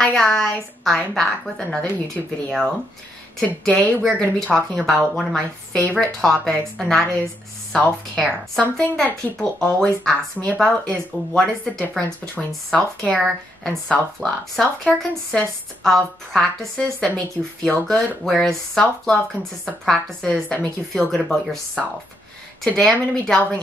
Hi guys, I'm back with another YouTube video. Today we're going to be talking about one of my favorite topics and that is self-care. Something that people always ask me about is what is the difference between self-care and self-love. Self-care consists of practices that make you feel good whereas self-love consists of practices that make you feel good about yourself. Today I'm going to be delving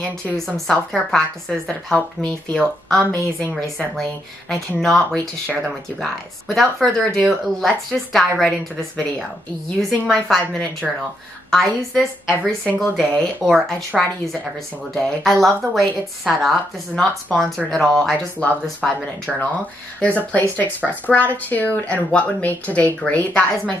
into some self-care practices that have helped me feel amazing recently and I cannot wait to share them with you guys. Without further ado, let's just dive right into this video. Using my five minute journal, I use this every single day, or I try to use it every single day. I love the way it's set up. This is not sponsored at all. I just love this five minute journal. There's a place to express gratitude and what would make today great. That is my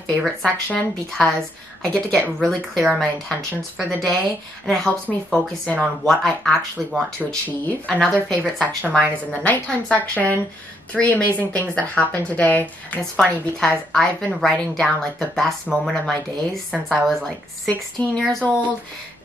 favorite section because I get to get really clear on my intentions for the day and it helps me focus in on what I actually want to achieve. Another favorite section of mine is in the nighttime section three amazing things that happened today. And it's funny because I've been writing down like the best moment of my days since I was like 16 years old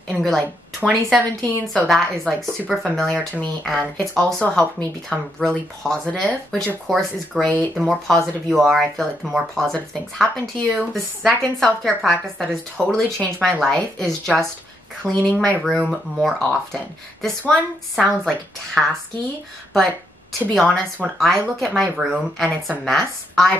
in like 2017 so that is like super familiar to me. And it's also helped me become really positive which of course is great. The more positive you are I feel like the more positive things happen to you. The second self-care practice that has totally changed my life is just cleaning my room more often. This one sounds like tasky but to be honest, when I look at my room and it's a mess, I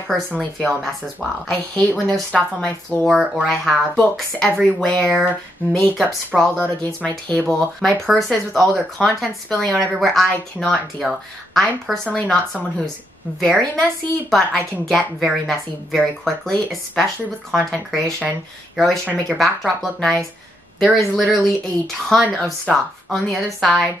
personally feel a mess as well. I hate when there's stuff on my floor or I have books everywhere, makeup sprawled out against my table, my purses with all their contents spilling out everywhere. I cannot deal. I'm personally not someone who's very messy, but I can get very messy very quickly, especially with content creation. You're always trying to make your backdrop look nice there is literally a ton of stuff on the other side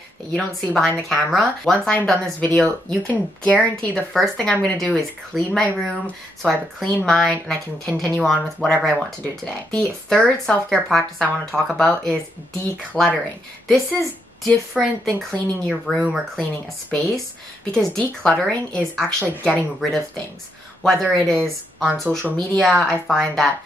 that you don't see behind the camera. Once I'm done this video, you can guarantee the first thing I'm gonna do is clean my room so I have a clean mind and I can continue on with whatever I want to do today. The third self-care practice I wanna talk about is decluttering. This is different than cleaning your room or cleaning a space because decluttering is actually getting rid of things. Whether it is on social media, I find that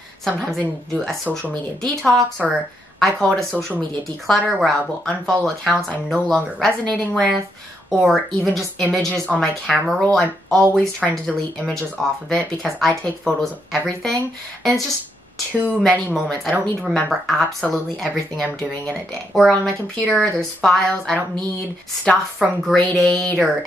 sometimes I need to do a social media detox or I call it a social media declutter where I will unfollow accounts I'm no longer resonating with or even just images on my camera roll. I'm always trying to delete images off of it because I take photos of everything and it's just too many moments. I don't need to remember absolutely everything I'm doing in a day. Or on my computer, there's files. I don't need stuff from grade 8 or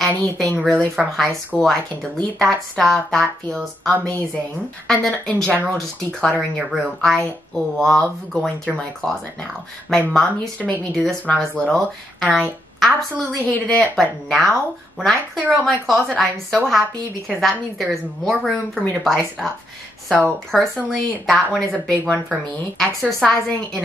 anything really from high school. I can delete that stuff. That feels amazing. And then in general, just decluttering your room. I love going through my closet now. My mom used to make me do this when I was little and I absolutely hated it, but now when I clear out my closet, I'm so happy because that means there is more room for me to buy stuff. So personally, that one is a big one for me. Exercising in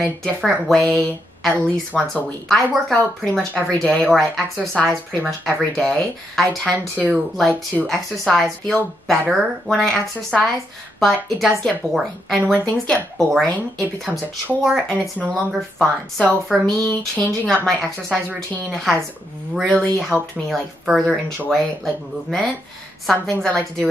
a different way at least once a week. I work out pretty much every day or I exercise pretty much every day. I tend to like to exercise, feel better when I exercise, but it does get boring. And when things get boring, it becomes a chore and it's no longer fun. So for me, changing up my exercise routine has really helped me like further enjoy like movement. Some things I like to do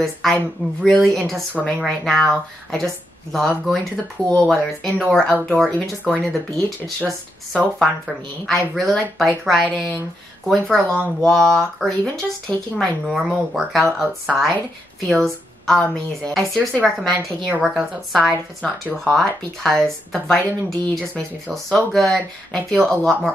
is I'm really into swimming right now. I just love going to the pool, whether it's indoor, outdoor, even just going to the beach. It's just so fun for me. I really like bike riding, going for a long walk, or even just taking my normal workout outside feels amazing. I seriously recommend taking your workouts outside if it's not too hot because the vitamin D just makes me feel so good and I feel a lot more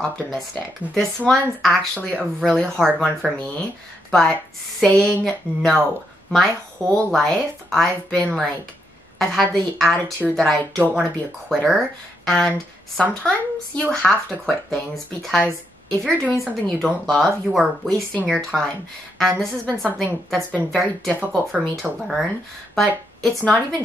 optimistic. This one's actually a really hard one for me, but saying no. My whole life, I've been like, I've had the attitude that I don't want to be a quitter. And sometimes you have to quit things because if you're doing something you don't love, you are wasting your time. And this has been something that's been very difficult for me to learn. But it's not even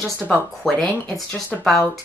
just about quitting, it's just about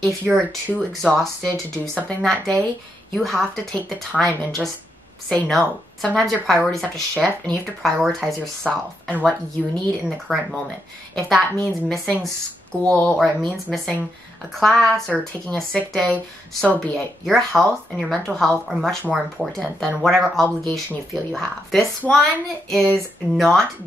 if you're too exhausted to do something that day, you have to take the time and just say no. Sometimes your priorities have to shift and you have to prioritize yourself and what you need in the current moment. If that means missing school or it means missing a class or taking a sick day, so be it. Your health and your mental health are much more important than whatever obligation you feel you have. This one is not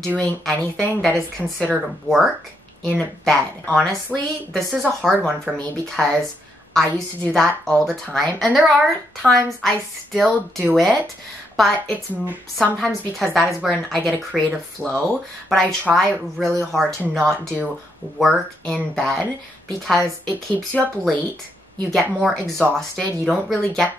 doing anything that is considered work in bed. Honestly, this is a hard one for me because I used to do that all the time. And there are times I still do it, but it's sometimes because that is when I get a creative flow. But I try really hard to not do work in bed because it keeps you up late. You get more exhausted. You don't really get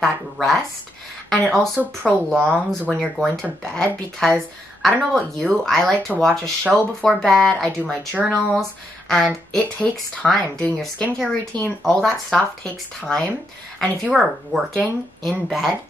that rest. And it also prolongs when you're going to bed because I don't know about you, I like to watch a show before bed. I do my journals and it takes time. Doing your skincare routine, all that stuff takes time. And if you are working in bed,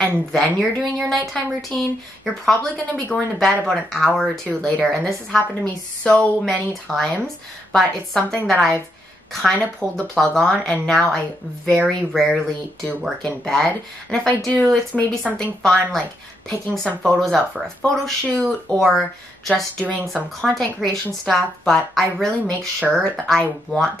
and then you're doing your nighttime routine, you're probably gonna be going to bed about an hour or two later. And this has happened to me so many times, but it's something that I've kind of pulled the plug on and now I very rarely do work in bed. And if I do, it's maybe something fun like picking some photos out for a photo shoot or just doing some content creation stuff. But I really make sure that I want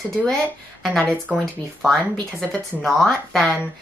to do it and that it's going to be fun because if it's not, then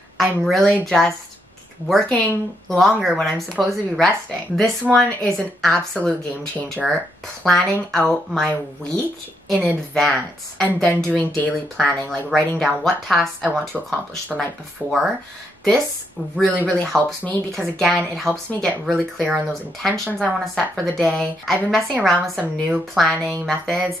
I'm really just working longer when I'm supposed to be resting. This one is an absolute game changer. Planning out my week in advance and then doing daily planning, like writing down what tasks I want to accomplish the night before. This really, really helps me because again, it helps me get really clear on those intentions I want to set for the day. I've been messing around with some new planning methods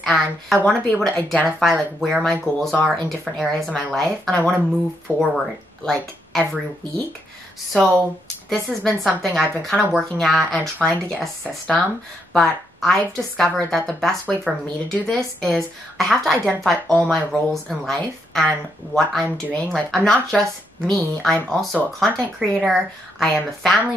and I want to be able to identify like where my goals are in different areas of my life and I want to move forward like every week. So this has been something I've been kind of working at and trying to get a system, but I've discovered that the best way for me to do this is I have to identify all my roles in life and what I'm doing. Like, I'm not just me, I'm also a content creator, I am a family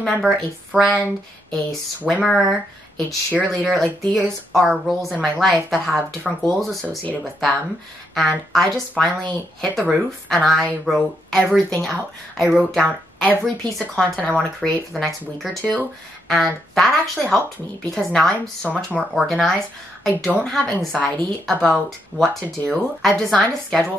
member, a friend, a swimmer, a cheerleader. Like, these are roles in my life that have different goals associated with them. And I just finally hit the roof and I wrote everything out. I wrote down every piece of content I want to create for the next week or two. And that actually helped me because now I'm so much more organized. I don't have anxiety about what to do. I've designed a schedule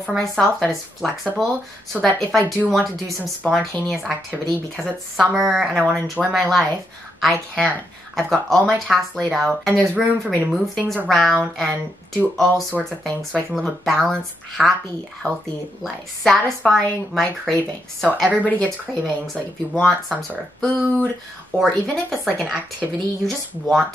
for myself that is flexible so that if I do want to do some spontaneous activity because it's summer and I want to enjoy my life, I can. I've got all my tasks laid out and there's room for me to move things around and do all sorts of things so I can live a balanced, happy, healthy life. Satisfying my cravings. So everybody gets cravings. Like if you want some sort of food or even if it's like an activity, you just want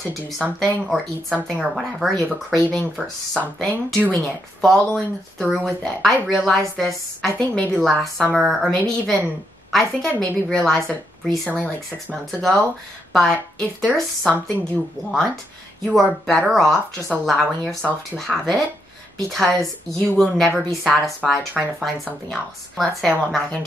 to do something or eat something or whatever, you have a craving for something, doing it, following through with it. I realized this, I think maybe last summer or maybe even I think I maybe realized it recently, like six months ago. But if there's something you want, you are better off just allowing yourself to have it because you will never be satisfied trying to find something else. Let's say I want mac and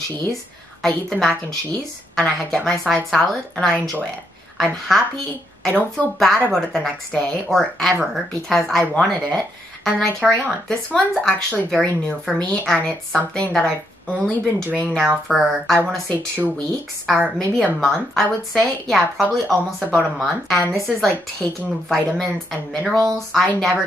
cheese. I eat the mac and cheese and I get my side salad and I enjoy it. I'm happy. I don't feel bad about it the next day or ever because I wanted it and then I carry on. This one's actually very new for me and it's something that I've only been doing now for, I want to say two weeks or maybe a month, I would say. Yeah, probably almost about a month. And this is like taking vitamins and minerals. I never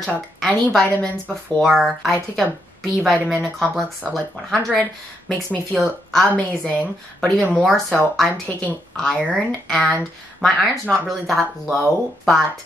took any vitamins before. I take a B vitamin, complex of like 100, makes me feel amazing. But even more so, I'm taking iron and my iron's not really that low, but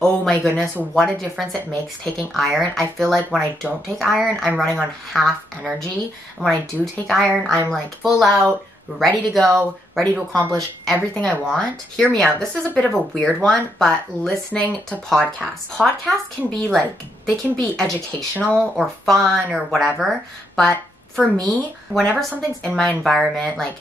oh my goodness, what a difference it makes taking iron. I feel like when I don't take iron, I'm running on half energy. And when I do take iron, I'm like full out, ready to go, ready to accomplish everything I want. Hear me out. This is a bit of a weird one, but listening to podcasts. Podcasts can be like, they can be educational or fun or whatever, but for me, whenever something's in my environment, like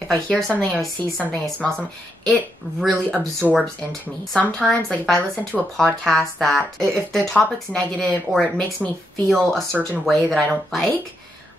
if I hear something, I see something, I smell something, it really absorbs into me. Sometimes, like if I listen to a podcast that, if the topic's negative or it makes me feel a certain way that I don't like,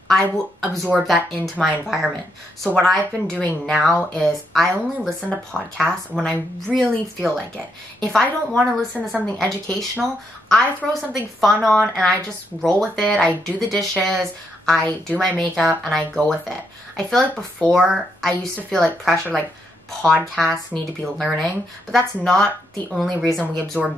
I will absorb that into my environment. So what I've been doing now is I only listen to podcasts when I really feel like it. If I don't want to listen to something educational, I throw something fun on and I just roll with it. I do the dishes, I do my makeup and I go with it. I feel like before I used to feel like pressure like podcasts need to be learning, but that's not the only reason we absorb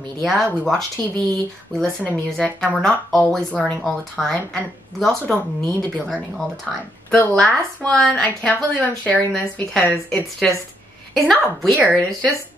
media. We watch TV, we listen to music, and we're not always learning all the time, and we also don't need to be learning all the time. The last one, I can't believe I'm sharing this because it's just, it's not weird, it's just,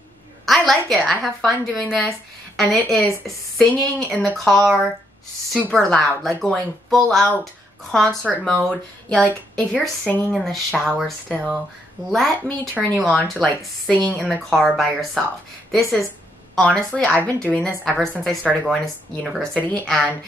I like it. I have fun doing this, and it is singing in the car super loud, like going full out concert mode. Yeah, like if you're singing in the shower still, let me turn you on to like singing in the car by yourself. This is honestly, I've been doing this ever since I started going to university and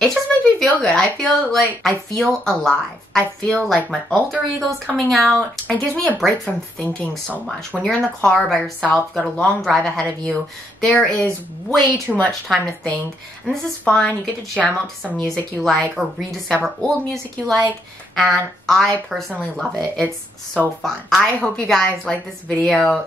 it just makes me feel good. I feel like I feel alive. I feel like my alter ego is coming out. It gives me a break from thinking so much. When you're in the car by yourself, you've got a long drive ahead of you, there is way too much time to think. And this is fine. You get to jam out to some music you like or rediscover old music you like. And I personally love it. It's so fun. I hope you guys like this video.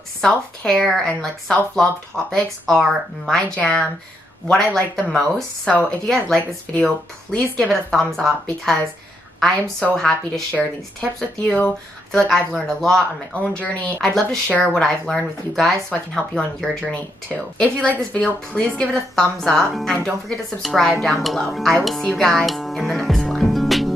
Self-care and like self-love topics are my jam what I like the most. So if you guys like this video, please give it a thumbs up because I am so happy to share these tips with you. I feel like I've learned a lot on my own journey. I'd love to share what I've learned with you guys so I can help you on your journey too. If you like this video, please give it a thumbs up and don't forget to subscribe down below. I will see you guys in the next.